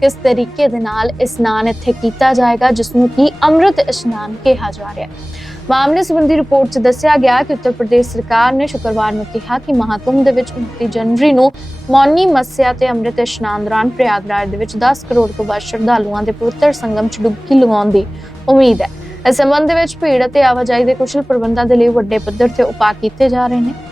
ਕਿਸ ਤਰੀਕੇ ਦੇ ਨਾਲ ਇਸ਼ਨਾਨ ਇੱਥੇ ਕੀਤਾ ਜਾਏਗਾ, ਜਿਸ ਨੂੰ ਕਿ ਅੰਮ੍ਰਿਤ ਇਸ਼ਨਾਨ ਕਿਹਾ ਜਾ ਰਿਹਾ ਹੈ। ਮਾਮਲੇ ਸੰਬੰਧੀ ਰਿਪੋਰਟ 'ਚ ਦੱਸਿਆ ਗਿਆ ਕਿ ਉੱਤਰ ਪ੍ਰਦੇਸ਼ ਸਰਕਾਰ ਨੇ ਸ਼ੁੱਕਰਵਾਰ ਨੂੰ ਕਿਹਾ ਕਿ ਮਹਾਕੁੰਭ ਦੇ ਵਿੱਚ 29 ਜਨਵਰੀ ਨੂੰ ਮੌਨੀ ਮੱਸਿਆ ਤੇ ਅੰਮ੍ਰਿਤ ਇਸ਼ਨਾਨ ਦੌਰਾਨ ਪ੍ਰਯਾਗਰਾਜ ਦੇ ਵਿੱਚ 10 ਕਰੋੜ ਤੋਂ ਵੱਧ ਸ਼ਰਧਾਲੂਆਂ ਦੇ ਪਵਿੱਤਰ ਸੰਗਮ 'ਚ ਡੁਬਕੀ ਲਗਾਉਣ ਦੀ ਉਮੀਦ ਹੈ। ਇਸ ਸੰਬੰਧ ਵਿੱਚ ਭੀੜ ਅਤੇ ਆਵਾਜਾਈ ਦੇ ਕੁਸ਼ਲ ਪ੍ਰਬੰਧਾਂ ਦੇ ਲਈ ਵੱਡੇ ਪੱਧਰ ਤੇ ਉਪਾਅ ਕੀਤੇ ਜਾ ਰਹੇ ਨੇ।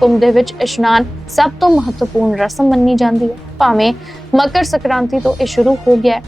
ਕੁੰਭ ਦੇ ਵਿੱਚ ਇਸ਼ਨਾਨ ਸਭ ਤੋਂ ਮਹੱਤਵਪੂਰਨ ਰਸਮ ਮੰਨੀ ਜਾਂਦੀ ਹੈ। ਭਾਵੇਂ ਮਕਰ ਸੰਕ੍ਰਾਂਤੀ ਤੋਂ ਇਹ ਸ਼ੁਰੂ ਹੋ ਗਿਆ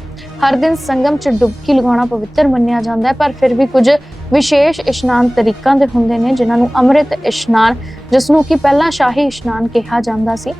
ਹਰ ਦਿਨ ਸੰਗਮ 'ਚ ਡੁਬਕੀ ਲਗਾਉਣਾ ਪਵਿੱਤਰ ਮੰਨਿਆ ਜਾਂਦਾ ਹੈ, ਪਰ ਫਿਰ ਵੀ ਕੁਝ ਵਿਸ਼ੇਸ਼ ਇਸ਼ਨਾਨ ਤਰੀਕਾਂ ਦੇ ਹੁੰਦੇ ਨੇ, ਜਿਨ੍ਹਾਂ ਨੂੰ ਅੰਮ੍ਰਿਤ ਇਸ਼ਨਾਨ, ਜਿਸ ਨੂੰ ਕਿ ਪਹਿਲਾਂ ਸ਼ਾਹੀ ਇਸ਼ਨਾਨ ਕਿਹਾ ਜਾਂਦਾ ਸੀ।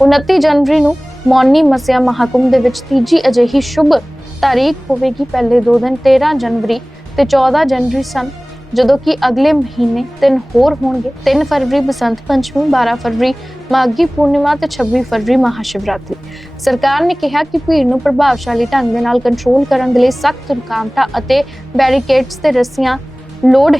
29 ਜਨਵਰੀ ਨੂੰ ਮੌਨੀ ਮਸਿਆ ਮਹਾਕੁੰਭ ਦੇ ਵਿੱਚ ਤੀਜੀ ਅਜਿਹੀ ਸ਼ੁਭ ਤਾਰੀਖ ਹੋਵੇਗੀ। ਪਹਿਲੇ ਦੋ ਦਿਨ 13 ਜਨਵਰੀ ਤੇ 14 ਜਨਵਰੀ ਸਨ, ਜਦੋਂ ਕਿ ਅਗਲੇ ਮਹੀਨੇ ਤਿੰਨ ਹੋਰ ਹੋਣਗੇ 3 ਫਰਵਰੀ ਬਸੰਤ ਪੰਚਮੀ 12 ਫਰਵਰੀ ਮਾਘੀ ਪੂਰਨਿਮਾ ਤੇ 26 ਫਰਵਰੀ ਮਹਾਸ਼ਿਵਰਾਤਰੀ। ਸਰਕਾਰ ਨੇ ਕਿਹਾ ਕਿ ਭੀੜ ਨੂੰ ਪ੍ਰਭਾਵਸ਼ਾਲੀ ਢੰਗ ਦੇ ਨਾਲ ਕੰਟਰੋਲ ਕਰਨ ਦੇ ਲਈ ਸਖਤ ਰੁਕਾਵਟਾਂ ਅਤੇ ਬੈਰੀਕੇਡਸ ਤੇ ਰੱਸੀਆਂ ਲੋਡ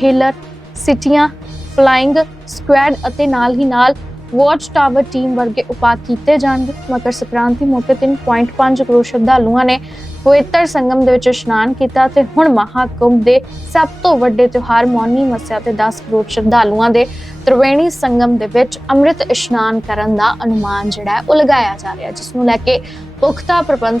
ਹੇਲਰ ਸਿਟੀਆਂ ਫਲਾਈਂਗ ਸਕੁਐਡ ਅਤੇ ਨਾਲ ਹੀ ਨਾਲ ਵਾਚ ਟਾਵਰ ਟੀਮ ਵਰਗੇ ਉਪਾਅ ਕੀਤੇ ਜਾਣਗੇ। ਮਕਰ ਸੰਕ੍ਰਾਂਤੀ ਮੌਕੇ 3.5 ਕਰੋੜ ਸ਼ਰਧਾਲੂਆਂ ਨੇ ਪਵਿੱਤਰ ਸੰਗਮ ਦੇ ਵਿੱਚ ਇਸ਼ਨਾਨ ਕੀਤਾ ਤੇ ਹੁਣ ਮਹਾਕੁੰਭ ਦੇ ਸਭ ਤੋਂ ਵੱਡੇ ਤਿਉਹਾਰ ਮੌਨੀ ਮੱਸਿਆ ਤੇ 10 ਕਰੋੜ ਸ਼ਰਧਾਲੂਆਂ ਦੇ ਤ੍ਰਿਵੇਣੀ ਸੰਗਮ ਦੇ ਵਿੱਚ ਅੰਮ੍ਰਿਤ ਇਸ਼ਨਾਨ ਕਰਨ ਦਾ ਅਨੁਮਾਨ ਜਿਹੜਾ ਹੈ ਉਹ ਲਗਾਇਆ ਜਾ ਰਿਹਾ ਹੈ, ਜਿਸ ਨੂੰ ਲੈ ਕੇ ਪੁਖਤਾ ਪ੍ਰਬੰਧ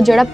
ਜਿਹੜਾ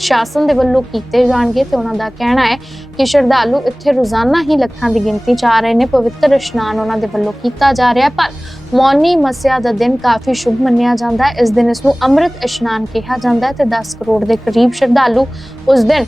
ਸ਼ਾਸਨ ਦੇ ਵੱਲੋਂ ਕੀਤੇ ਜਾਣਗੇ ਤੇ ਉਹਨਾਂ ਦਾ ਕਹਿਣਾ ਹੈ ਕਿ ਸ਼ਰਧਾਲੂ ਇੱਥੇ ਰੋਜ਼ਾਨਾ ਹੀ ਲੱਖਾਂ ਦੀ ਗਿਣਤੀ 'ਚ ਆ ਰਹੇ ਨੇ, ਪਵਿੱਤਰ ਇਸ਼ਨਾਨ ਉਹਨਾਂ ਦੇ ਵੱਲੋਂ ਕੀਤਾ ਜਾ ਰਿਹਾ ਪਰ ਮੌਨੀ ਮਸਿਆ ਦਾ ਦਿਨ ਕਾਫੀ ਸ਼ੁਭ ਮੰਨਿਆ ਜਾਂਦਾ ਹੈ। ਇਸ ਦਿਨ ਇਸ ਨੂੰ ਅੰਮ੍ਰਿਤ ਇਸ਼ਨਾਨ ਕਿਹਾ ਜਾਂਦਾ ਹੈ ਤੇ 10 ਕਰੋੜ ਦੇ ਕਰੀਬ ਸ਼ਰਧਾਲੂ ਉਸ ਦਿਨ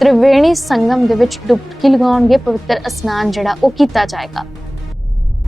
ਤ੍ਰਿਵੇਣੀ ਸੰਗਮ ਦੇ ਵਿੱਚ ਡੁਬਕੀ ਲਗਾਉਣਗੇ, ਪਵਿੱਤਰ ਇਸ਼ਨਾਨ ਜਿਹੜਾ ਉਹ ਕੀਤਾ ਜਾਏਗਾ।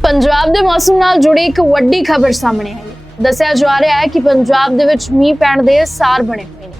ਪੰਜਾਬ ਦੇ ਮੌਸਮ ਨਾਲ ਜੁੜੀ ਇੱਕ ਵੱਡੀ ਖਬਰ ਸਾਹਮਣੇ ਆਈ ਦੱਸਿਆ ਜਾ ਰਿਹਾ ਹੈ ਕਿ ਪੰਜਾਬ ਦੇ ਵਿੱਚ ਮੀਂਹ ਪੈਣ ਦੇ ਸਾਰ ਬਣੇ ਹੋਏ ਨੇ।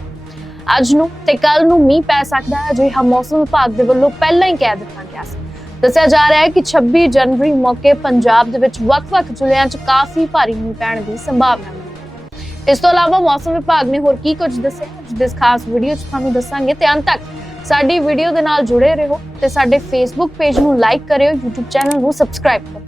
ਅੱਜ ਨੂੰ ਤੇ ਕੱਲ ਨੂੰ ਮੀਂਹ ਪੈ ਸਕਦਾ ਹੈ, ਅਜਿਹਾ ਮੌਸਮ ਵਿਭਾਗ ਦੇ ਵੱਲੋਂ ਪਹਿਲਾਂ ਹੀ ਕਹਿ ਦਿੱਤਾ ਗਿਆ ਸੀ। ਦੱਸਿਆ ਜਾ ਰਿਹਾ ਹੈ ਕਿ 26 ਜਨਵਰੀ ਮੌਕੇ ਪੰਜਾਬ ਦੇ ਵਿੱਚ ਵੱਖ-ਵੱਖ ਜ਼ਿਲ੍ਹਿਆਂ 'ਚ ਕਾਫੀ ਭਾਰੀ ਮੀਂਹ ਪੈਣ ਦੀ ਸੰਭਾਵਨਾ ਹੈ। ਇਸ ਤੋਂ ਇਲਾਵਾ ਮੌਸਮ ਵਿਭਾਗ ਨੇ ਹੋਰ ਕੀ ਕੁਝ ਦੱਸਿਆ ਅੱਜ ਦੇ ਇਸ ਖਾਸ ਵੀਡੀਓ 'ਚ ਤੁਹਾਨੂੰ ਦੱਸਾਂਗੇ। ਤੇ ਅੰਤ ਤੱਕ ਸਾਡੀ ਵੀਡੀਓ ਦੇ ਨਾਲ ਜੁੜੇ ਰਹੋ ਤੇ ਸਾਡੇ ਫੇਸਬੁੱਕ ਪੇਜ ਨੂੰ ਲਾਈਕ ਕਰਿਓ, YouTube ਚੈਨਲ ਨੂੰ ਸਬਸਕ੍ਰਾਈਬ ਕਰੋ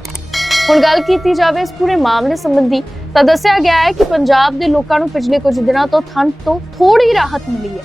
ਹੁਣ ਗੱਲ ਕੀਤੀ ਜਾਵੇ ਇਸ ਪੂਰੇ ਮਾਮਲੇ ਸੰਬੰਧੀ ਤਾਂ ਦੱਸਿਆ ਗਿਆ ਹੈ ਕਿ ਪੰਜਾਬ ਦੇ ਲੋਕਾਂ ਨੂੰ ਪਿਛਲੇ ਕੁਝ ਦਿਨਾਂ ਤੋਂ ਠੰਡ ਤੋਂ ਥੋੜੀ ਰਾਹਤ ਮਿਲੀ ਹੈ।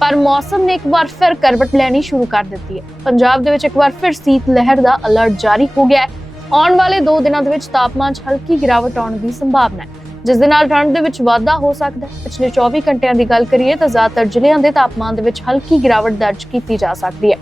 ਪਰ ਮੌਸਮ ਨੇ ਇੱਕ ਵਾਰ ਫਿਰ ਕਰਵਟ ਲੈਣੀ ਸ਼ੁਰੂ ਕਰ ਦਿੱਤੀ ਹੈ। ਪੰਜਾਬ ਦੇ ਵਿੱਚ ਇੱਕ ਵਾਰ ਫਿਰ ਸੀਤ ਲਹਿਰ ਦਾ ਅਲਰਟ ਜਾਰੀ ਹੋ ਗਿਆ ਹੈ। ਆਉਣ ਵਾਲੇ 2 ਦਿਨਾਂ ਦੇ ਵਿੱਚ ਤਾਪਮਾਨ 'ਚ ਹਲਕੀ ਗਿਰਾਵਟ ਆਉਣ ਦੀ ਸੰਭਾਵਨਾ ਹੈ। ਜਿਸ ਦੇ ਨਾਲ ਠੰਡ ਦੇ ਵਿੱਚ ਵਾਧਾ ਹੋ ਸਕਦਾ ਹੈ। ਪਿਛਲੇ 24 ਘੰਟਿਆਂ ਦੀ ਗੱਲ ਕਰੀਏ ਤਾਂ ਜ਼ਿਆਦਾਤਰ ਜ਼ਿਲ੍ਹਿਆਂ ਦੇ ਤਾਪਮਾਨ ਦੇ ਵਿੱਚ ਹਲਕੀ ਗਿਰਾਵਟ ਦਰਜ ਕੀਤੀ ਜਾ ਸਕਦੀ ਹੈ।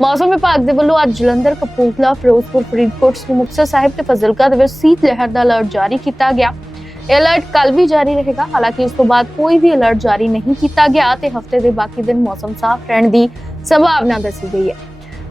ਮੌਸਮ ਵਿਭਾਗ ਦੇ ਵੱਲੋਂ ਅੱਜ ਜਲੰਧਰ, ਕਪੂਰਥਲਾ, ਫਿਰੋਜ਼ਪੁਰ, ਫਰੀਦਕੋਟ, ਸ੍ਰੀ ਮੁਕਤਸਰ ਸਾਹਿਬ ਤੇ ਫਜ਼ਿਲਕਾ ਦੇ ਵਿੱਚ ਸੀਤ ਲਹਿਰ ਦਾ ਅਲਰਟ ਜਾਰੀ ਕੀਤਾ ਗਿਆ। ਅਲਰਟ ਕੱਲ ਵੀ ਜਾਰੀ ਰਹੇਗਾ ਹਾਲਾਂਕਿ ਉਸ ਤੋਂ ਬਾਅਦ ਕੋਈ ਵੀ ਅਲਰਟ ਜਾਰੀ ਨਹੀਂ ਕੀਤਾ ਗਿਆ ਤੇ ਹਫ਼ਤੇ ਦੇ ਬਾਕੀ ਦਿਨ ਮੌਸਮ ਸਾਫ਼ ਰਹਿਣ ਦੀ ਸੰਭਾਵਨਾ ਦੱਸੀ ਗਈ ਹੈ।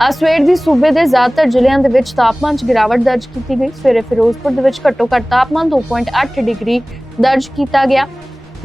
ਅੱਜ ਸਵੇਰ ਦੀ ਸੂਬੇ ਦੇ ਜ਼ਿਆਦਾਤਰ ਜ਼ਿਲ੍ਹਿਆਂ ਦੇ ਵਿੱਚ ਤਾਪਮਾਨ 'ਚ ਗਿਰਾਵਟ ਦਰਜ ਕੀਤੀ ਗਈ ਸਵੇਰੇ ਫਿਰੋਜ਼ਪੁਰ ਦੇ ਵਿੱਚ ਘੱਟੋ ਘੱਟ ਤਾਪਮਾਨ 2.8 ਡਿਗਰੀ ਦਰਜ ਕੀਤਾ ਗਿਆ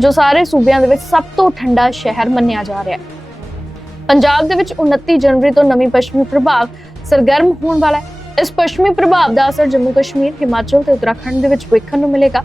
ਜੋ ਸਾਰੇ ਸੂਬਿਆਂ ਦੇ ਵਿੱਚ ਸਭ ਤੋਂ ਠੰਡਾ ਸ਼ਹਿਰ ਮੰਨਿਆ ਜਾ ਰਿਹਾ ਹੈ ਪੰਜਾਬ ਦੇ ਵਿੱਚ 29 ਜਨਵਰੀ ਤੋਂ ਨਵੀਂ ਪੱਛਮੀ ਪ੍ਰਭਾਵ ਸਰਗਰਮ ਹੋਣ ਵਾਲਾ ਹੈ। ਇਸ ਪੱਛਮੀ ਪ੍ਰਭਾਵ ਦਾ ਅਸਰ ਜੰਮੂ ਕਸ਼ਮੀਰ, ਹਿਮਾਚਲ ਤੇ ਉੱਤਰਾਖੰਡ ਦੇ ਵਿੱਚ ਵੇਖਣ ਨੂੰ ਮਿਲੇਗਾ।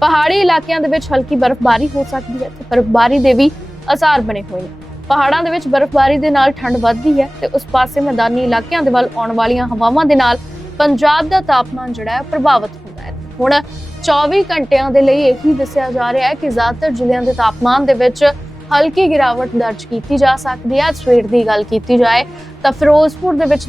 ਪਹਾੜੀ ਇਲਾਕਿਆਂ ਦੇ ਵਿੱਚ ਹਲਕੀ ਬਰਫ਼ਬਾਰੀ ਹੋ ਸਕਦੀ ਹੈ ਤੇ ਬਰਫ਼ਬਾਰੀ ਦੇ ਵੀ ਅਸਾਰ ਬਣੇ ਹੋਏ ਨੇ। ਪਹਾੜਾਂ ਦੇ ਵਿੱਚ ਬਰਫ਼ਬਾਰੀ ਦੇ ਨਾਲ ਠੰਡ ਵੱਧਦੀ ਹੈ ਤੇ ਉਸ ਪਾਸੇ ਮੈਦਾਨੀ ਇਲਾਕਿਆਂ ਦੇ ਵੱਲ ਆਉਣ ਵਾਲੀਆਂ ਹਵਾਵਾਂ ਦੇ ਨਾਲ ਪੰਜਾਬ ਦਾ ਤਾਪਮਾਨ ਜਿਹੜਾ ਹੈ ਪ੍ਰਭਾਵਿਤ ਹੁੰਦਾ ਹੈ। ਹੁਣ 24 ਘੰਟਿਆਂ ਦੇ ਲਈ ਇਹੀ ਦੱਸਿਆ ਜਾ ਰਿਹਾ ਹੈ ਕਿ ਜ਼ਿਆਦਾਤਰ ਜ਼ਿਲ੍ਹਿਆਂ ਦੇ ਤਾਪਮਾਨ ਦੇ ਵਿੱਚ ਹਲਕੀ ਗਿਰਾਵਟ ਦਰਜ ਕੀਤੀ ਜਾ ਸਕਦੀ ਹੈ। ਸਵੇਰ ਦੀ ਗੱਲ ਕੀਤੀ ਜਾਏ ਤਾਂ ਫਿਰੋਜ਼ਪੁਰ ਦੇ ਵਿੱਚ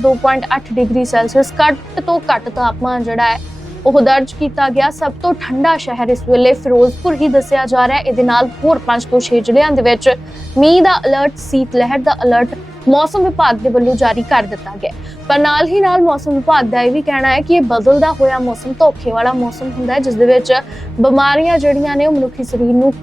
2.8 ਡਿਗਰੀ ਸੈਲਸੀਅਸ ਘੱਟ ਤੋਂ ਘੱਟ ਤਾਪਮਾਨ ਜਿਹੜਾ ਹੈ, ਉਹ ਦਰਜ ਕੀਤਾ ਗਿਆ। ਸਭ ਤੋਂ ਠੰਡਾ ਸ਼ਹਿਰ ਇਸ ਵੇਲੇ ਫਿਰੋਜ਼ਪੁਰ ਹੀ ਦੱਸਿਆ ਜਾ ਰਿਹਾ ਹੈ। ਇਹਦੇ ਨਾਲ ਹੋਰ 5 ਤੋਂ 6 ਜ਼ਿਲ੍ਹਿਆਂ ਦੇ ਵਿੱਚ ਮੀਂਹ ਦਾ ਅਲਰਟ ਸੀਤ ਲਹਿਰ ਦਾ ਅਲਰਟ ਮੌਸਮ ਵਿਭਾਗ ਦੇ ਵੱਲੋਂ ਜਾਰੀ ਕਰ ਦਿੱਤਾ ਗਿਆ ਪਰ ਨਾਲ ਹੀ ਨਾਲ ਮੌਸਮ ਵਿਭਾਗ ਦਾ ਇਹ ਵੀ ਕਹਿਣਾ ਹੈ ਕਿ ਇਹ ਬਦਲਦਾ ਹੋਇਆ ਮੌਸਮ ਧੋਖੇ ਵਾਲਾ ਮੌਸਮ ਹੁੰਦਾ ਹੈ, ਜਿਸ ਦੇ ਵਿੱਚ ਬਿਮਾਰੀਆਂ ਜਿਹੜੀਆਂ ਨੇ ਉਹ ਮਨੁੱਖੀ ਸਰੀਰ ਨੂੰ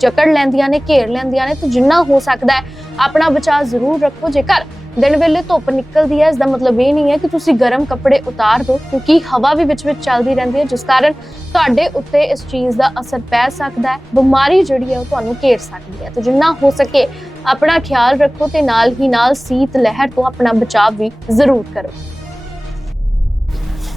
ਜਕੜ ਲੈਂਦੀਆਂ ਨੇ, ਘੇਰ ਲੈਂਦੀਆਂ ਨੇ ਤੇ ਜਿੰਨਾ ਹੋ ਸਕਦਾ ਹੈ, ਆਪਣਾ ਬਚਾਅ ਜ਼ਰੂਰ ਰੱਖੋ। ਜੇਕਰ ਦਿਨ ਵੇਲੇ ਧੁੱਪ ਨਿਕਲਦੀ ਹੈ, ਇਸ ਦਾ ਮਤਲਬ ਇਹ ਨਹੀਂ ਹੈ ਕਿ ਤੁਸੀਂ ਗਰਮ ਕੱਪੜੇ ਉਤਾਰ ਦਿਓ, ਕਿਉਂਕਿ ਹਵਾ ਵੀ ਵਿੱਚ ਵਿੱਚ ਚੱਲਦੀ ਰਹਿੰਦੀ ਹੈ, ਜਿਸ ਕਾਰਨ ਤੁਹਾਡੇ ਉੱਤੇ ਇਸ ਚੀਜ਼ ਦਾ ਅਸਰ ਪੈ ਸਕਦਾ ਹੈ। ਬਿਮਾਰੀ ਜਿਹੜੀ ਹੈ, ਉਹ ਤੁਹਾਨੂੰ ਘੇਰ ਸਕਦੀ ਹੈ। ਤੇ ਜਿੰਨਾ ਹੋ ਸਕੇ ਆਪਣਾ ਖਿਆਲ ਰੱਖੋ ਤੇ ਨਾਲ ਹੀ ਨਾਲ ਸੀਤ ਲਹਿਰ ਤੋਂ ਆਪਣਾ ਬਚਾਅ ਵੀ ਜ਼ਰੂਰ ਕਰੋ।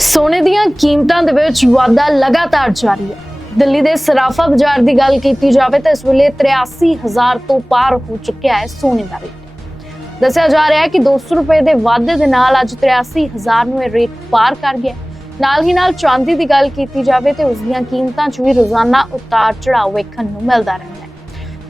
ਸੋਨੇ ਦੀਆਂ ਕੀਮਤਾਂ ਦੇ ਵਿੱਚ ਵਾਧਾ ਲਗਾਤਾਰ ਜਾਰੀ ਹੈ। ਦਿੱਲੀ ਦੇ ਸਰਾਫਾ ਬਾਜ਼ਾਰ ਦੀ ਗੱਲ ਕੀਤੀ ਜਾਵੇ ਤਾਂ ਇਸ ਵੇਲੇ 83000 ਤੋਂ ਪਾਰ ਹੋ ਚੁੱਕਿਆ ਹੈ ਸੋਨੇ ਦਾ ਰੇਟ। ਦੱਸਿਆ ਜਾ ਰਿਹਾ ਹੈ ਕਿ 200 ਰੁਪਏ ਦੇ ਵਾਧੇ ਦੇ ਨਾਲ ਅੱਜ 83000 ਨੂੰ ਇਹ ਰੇਟ ਪਾਰ ਕਰ ਗਿਆ ਨਾਲ ਹੀ ਨਾਲ ਚਾਂਦੀ ਦੀ ਗੱਲ ਕੀਤੀ ਜਾਵੇ ਤੇ ਉਸ ਦੀਆਂ ਕੀਮਤਾਂ 'ਚ ਵੀ ਰੋਜ਼ਾਨਾ ਉਤਾਰ ਚੜਾਅ ਵੇਖਣ ਨੂੰ ਮਿਲਦਾ ਰਹਿੰਦਾ ਹੈ।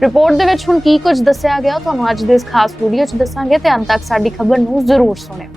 ਰਿਪੋਰਟ ਦੇ ਵਿੱਚ ਹੁਣ ਕੀ ਕੁਝ ਦੱਸਿਆ ਗਿਆ, ਤੁਹਾਨੂੰ ਅੱਜ ਦੇ ਇਸ ਖਾਸ ਵੀਡੀਓ 'ਚ ਦੱਸਾਂਗੇ ਤੇ ਅੰਤ ਤੱਕ ਸਾਡੀ ਖਬਰ ਨੂੰ ਜ਼ਰੂਰ ਸੁਣਿਓ।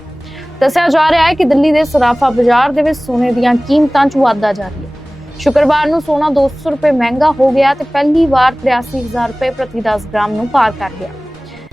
ਦੱਸਿਆ ਜਾ ਰਿਹਾ ਹੈ ਕਿ ਦਿੱਲੀ ਦੇ ਸਰਾਫਾ ਬਾਜ਼ਾਰ ਦੇ ਵਿੱਚ ਸੋਨੇ ਦੀਆਂ ਕੀਮਤਾਂ 'ਚ ਵਾਧਾ ਜਾਰੀ ਹੈ। ਸ਼ੁੱਕਰਵਾਰ ਨੂੰ ਸੋਨਾ 200 ਰੁਪਏ ਮਹਿੰਗਾ ਹੋ ਗਿਆ ਤੇ ਪਹਿਲੀ ਵਾਰ 83000 ਰੁਪਏ ਪ੍ਰਤੀ 10 ਗ੍ਰਾਮ ਨੂੰ ਪਾਰ ਕਰ ਗਿਆ।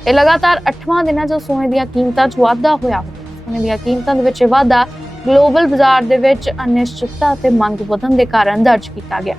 ਇਹ ਲਗਾਤਾਰ 8ਵਾਂ ਦਿਨ ਹੈ ਜੋ ਸੋਨੇ ਦੀਆਂ ਕੀਮਤਾਂ 'ਚ ਵਾਧਾ ਹੋਇਆ। ਹੋਇਆ ਸੋਨੇ ਦੀਆਂ ਕੀਮਤਾਂ ਦੇ ਵਿੱਚ ਵਾਧਾ ਗਲੋਬਲ ਬਾਜ਼ਾਰ ਦੇ ਵਿੱਚ ਅਨਿਸ਼ਚਿਤਤਾ ਅਤੇ ਮੰਗ ਵਧਣ ਦੇ ਕਾਰਨ ਦਰਜ ਕੀਤਾ ਗਿਆ।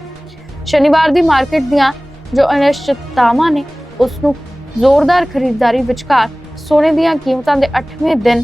ਸ਼ਨੀਵਾਰ ਦੀ ਮਾਰਕੀਟ ਦੀਆਂ ਜੋ ਅਨਿਸ਼ਚਿਤਤਾਵਾਂ ਨੇ, ਉਸ ਨੂੰ ਜ਼ੋਰਦਾਰ ਖਰੀਦਦਾਰੀ ਵਿਚਕਾਰ ਸੋਨੇ ਦੀਆਂ ਕੀਮਤਾਂ ਦੇ 8ਵੇਂ ਦਿਨ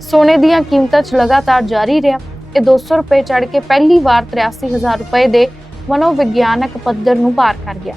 ਸੋਨੇ ਦੀਆਂ ਕੀਮਤਾਂ 'ਚ ਲਗਾਤਾਰ ਜਾਰੀ ਰਿਹਾ। ਇਹ 200 ਰੁਪਏ ਚੜ ਕੇ ਪਹਿਲੀ ਵਾਰ 83000 ਰੁਪਏ ਦੇ ਮਨੋਵਿਗਿਆਨਕ ਪੱਧਰ ਨੂੰ ਪਾਰ ਕਰ ਗਿਆ।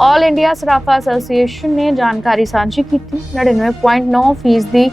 ਆਲ ਇੰਡੀਆ ਸਰਾਫਾ ਐਸੋਸੀਏਸ਼ਨ ਨੇ ਜਾਣਕਾਰੀ ਸਾਂਝੀ ਕੀਤੀ। 99.9% ਫੀਸਦੀ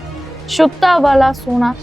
ਸ਼ੁੱਧਤਾ ਵਾਲਾ ਸੋਨਾ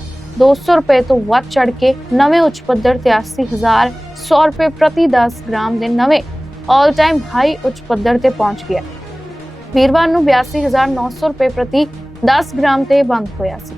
200 ਰੁਪਏ ਤੋਂ ਵੱਧ ਚੜ ਕੇ ਨਵੇਂ ਉੱਚ ਪੱਧਰ ਤੇ 80100 ਰੁਪਏ ਪ੍ਰਤੀ 10 ਗ੍ਰਾਮ ਦੇ ਨਵੇਂ ਆਲ ਟਾਈਮ ਹਾਈ ਉੱਚ ਪੱਧਰ ਤੇ ਪਹੁੰਚ ਗਿਆ। ਵੀਰਵਾਰ ਨੂੰ 82900 ਰੁਪਏ ਪ੍ਰਤੀ 10 ਗ੍ਰਾਮ ਤੇ ਬੰਦ ਹੋਇਆ ਸੀ।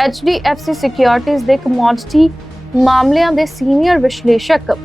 HDFC ਸਿਕਿਉਰਿਟੀਜ਼ ਦੇ ਕਮੋਡਿਟੀ ਮਾਮਲਿਆਂ ਦੇ ਸੀਨੀਅਰ ਵਿਸ਼ਲੇਸ਼ਕ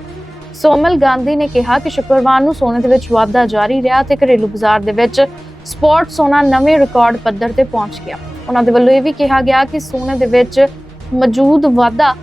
ਸੋਮਲ ਗਾਂਧੀ ਨੇ ਕਿਹਾ ਕਿ ਸ਼ੁੱਕਰਵਾਰ ਨੂੰ ਸੋਨੇ ਦੇ ਵਿੱਚ ਵਾਧਾ ਜਾਰੀ ਰਿਹਾ ਤੇ ਘਰੇਲੂ ਬਾਜ਼ਾਰ ਦੇ ਵਿੱਚ ਸਪੋਰਟ ਸੋਨਾ ਨਵੇਂ ਰਿਕਾਰਡ ਪੱਧਰ ਤੇ ਪਹੁੰਚ ਗਿਆ। ਉਹਨਾਂ ਦੇ ਵੱਲੋਂ ਇਹ ਵੀ ਕਿਹਾ ਗਿਆ ਕਿ ਸੋਨੇ ਦੇ ਵਿੱਚ ਮੌਜੂਦ ਵਾਧਾ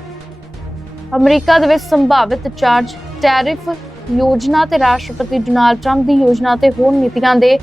ਅਮਰੀਕਾ ਦੇ ਵਿੱਚ ਸੰਭਾਵਿਤ ਚਾਰਜ ਟੈਰਿਫ ਯੋਜਨਾ ਤੇ ਰਾਸ਼ਟਰਪਤੀ ਡੋਨਾਲਡ ਟਰੰਪ ਦੀ ਯੋਜਨਾ ਤੇ ਹੋਰ ਨੀਤੀਆਂ ਦੇ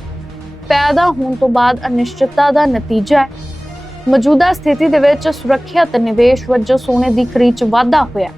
ਪੈਦਾ ਹੋਣ ਤੋਂ ਬਾਅਦ ਅਨਿਸ਼ਚਿਤਤਾ ਦਾ ਨਤੀਜਾ ਹੈ। ਮੌਜੂਦਾ ਸਥਿਤੀ ਦੇ ਵਿੱਚ ਸੁਰੱਖਿਆ ਸੁਰੱਖਿਅਤ ਨਿਵੇਸ਼ ਵਜੋਂ ਸੋਨੇ ਦੀ ਖਰੀਦ 'ਚ ਵਾਧਾ ਹੋਇਆ।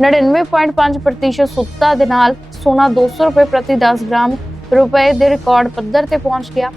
99.5% ਸੁੱਤਾ ਦੇ ਨਾਲ ਸੋਨਾ 200 ਰੁਪਏ ਪ੍ਰਤੀ 10 ਗ੍ਰਾਮ ਰੁਪਏ ਦੇ ਰਿਕਾਰਡ ਪੱਧਰ ਤੇ ਪਹੁੰਚ ਗਿਆ।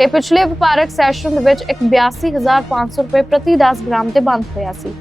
ਇਹ ਪਿਛਲੇ ਵਪਾਰਕ ਸੈਸ਼ਨ ਦੇ ਵਿੱਚ ਇੱਕ 82500 ਰੁਪਏ ਪ੍ਰਤੀ 10 ਗ੍ਰਾਮ ਤੇ ਬੰਦ ਹੋਇਆ ਸੀ।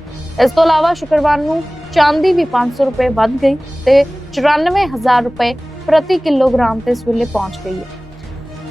ਇਸ ਤੋਂ ਇਲਾਵਾ ਸ਼ੁੱਕਰਵਾਰ ਨੂੰ ਚਾਂਦੀ ਵੀ 500 ਰੁਪਏ ਵੱਧ ਗਈ ਤੇ 94000 ਰੁਪਏ ਪ੍ਰਤੀ ਕਿਲੋਗ੍ਰਾਮ ਤੇ ਇਸ ਵੇਲੇ ਪਹੁੰਚ ਗਈ ਹੈ।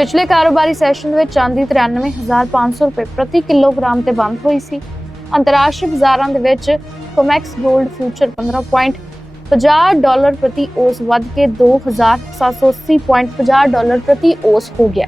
ਪਿਛਲੇ ਕਾਰੋਬਾਰੀ ਸੈਸ਼ਨ ਵਿੱਚ ਚਾਂਦੀ 93500 ਰੁਪਏ ਪ੍ਰਤੀ ਕਿਲੋਗ੍ਰਾਮ ਤੇ ਬੰਦ ਹੋਈ ਸੀ। ਅੰਤਰਰਾਸ਼ਟਰੀ ਬਾਜ਼ਾਰਾਂ ਦੇ ਵਿੱਚ ਕੋਮੈਕਸ 골ਡ ਫਿਊਚਰ 15.50 ਡਾਲਰ ਪ੍ਰਤੀ ਔਸ ਵੱਧ ਕੇ 2780.50 ਡਾਲਰ ਪ੍ਰਤੀ ਔਸ ਹੋ ਗਿਆ।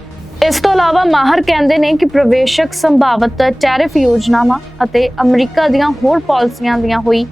ਇਸ ਤੋਂ ਇਲਾਵਾ ਮਾਹਰ ਕਹਿੰਦੇ ਨੇ ਕਿ ਪ੍ਰਵੇਸ਼ਕ ਸੰਭਾਵਤ ਟੈਰਿਫ ਯੋਜਨਾਵਾਂ ਅਤੇ ਅਮਰੀਕਾ ਦੀਆਂ ਹੋਰ ਪਾਲਿਸੀਆਂ ਦੀਆਂ ਹੋਈ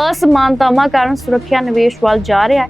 ਅਸਮਾਨਤਾਵਾਂ ਕਾਰਨ ਸੁਰੱਖਿਆ ਨਿਵੇਸ਼ ਵੱਲ ਜਾ ਰਿਹਾ ਹੈ।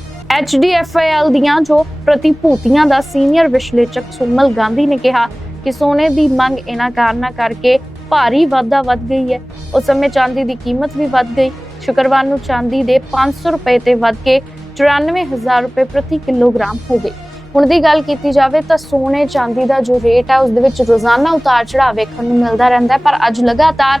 HDFL ਦੀਆਂ ਜੋ ਪ੍ਰਤੀਭੂਤੀਆਂ ਦਾ ਸੀਨੀਅਰ ਵਿਸ਼ਲੇਸ਼ਕ ਸੁਮਲ ਗਾਂਧੀ ਨੇ ਕਿਹਾ ਕਿ ਸੋਨੇ ਦੀ ਮੰਗ ਇਹਨਾਂ ਕਾਰਨਾਂ ਕਰਕੇ ਭਾਰੀ ਵਾਧਾ ਵੱਧ ਗਈ ਹੈ। ਉਸ ਸਮੇਂ ਚਾਂਦੀ ਦੀ ਕੀਮਤ ਵੀ ਵੱਧ ਗਈ। ਸ਼ੁੱਕਰਵਾਰ ਨੂੰ ਚਾਂਦੀ ਦੇ 500 ਰੁਪਏ ਤੇ ਵੱਧ ਕੇ 94000 ਰੁਪਏ ਪ੍ਰਤੀ ਕਿਲੋਗ੍ਰਾਮ ਹੋ ਗਈ ਹੁਣ ਦੀ ਗੱਲ ਕੀਤੀ ਜਾਵੇ ਤਾਂ ਸੋਨੇ ਚਾਂਦੀ ਦਾ ਜੋ ਰੇਟ ਹੈ, ਉਸ ਦੇ ਵਿੱਚ ਰੋਜ਼ਾਨਾ ਉਤਾਰ ਚੜਾਅ ਵੇਖਣ ਨੂੰ ਮਿਲਦਾ ਰਹਿੰਦਾ ਹੈ, ਪਰ ਅੱਜ ਲਗਾਤਾਰ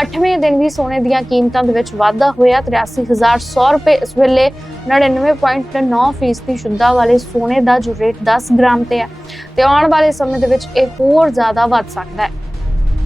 8ਵੇਂ ਦਿਨ ਵੀ ਸੋਨੇ ਦੀਆਂ ਕੀਮਤਾਂ ਦੇ ਵਿੱਚ ਵਾਧਾ ਹੋਇਆ 83100 ਰੁਪਏ ਇਸ ਵੇਲੇ 99.9% ਫੀਸਦੀ ਸ਼ੁੱਧਾ ਵਾਲੇ ਸੋਨੇ ਦਾ ਜੋ ਰੇਟ 10 ਗ੍ਰਾਮ ਤੇ ਹੈ। ਤੇ ਆਉਣ ਵਾਲੇ ਸਮੇਂ ਦੇ ਵਿੱਚ ਇਹ ਹੋਰ ਜ਼ਿਆਦਾ ਵੱਧ ਸਕਦਾ ਹੈ।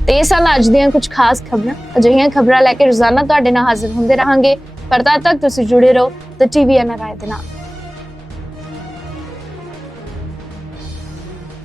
ਤੇ ਇਹ ਸਨ ਅੱਜ ਦੀਆਂ ਕੁਝ ਖਾਸ ਖਬਰਾਂ, ਅਜਿਹੀਆਂ ਖਬਰਾਂ ਲੈ ਕੇ ਰੋਜ਼ਾਨਾ ਤੁਹਾਡੇ ਨਾਲ ਹਾਜ਼ਰ ਹੁੰਦੇ ਰਹਾਂਗੇ। ਪਰ ਤਦ ਤੱਕ ਤੁਸੀਂ ਜੁੜੇ ਰਹੋ ਤੇ ਟੀਵੀ ਐਨਆਰਆਈ ਦੇ ਨਾਲ।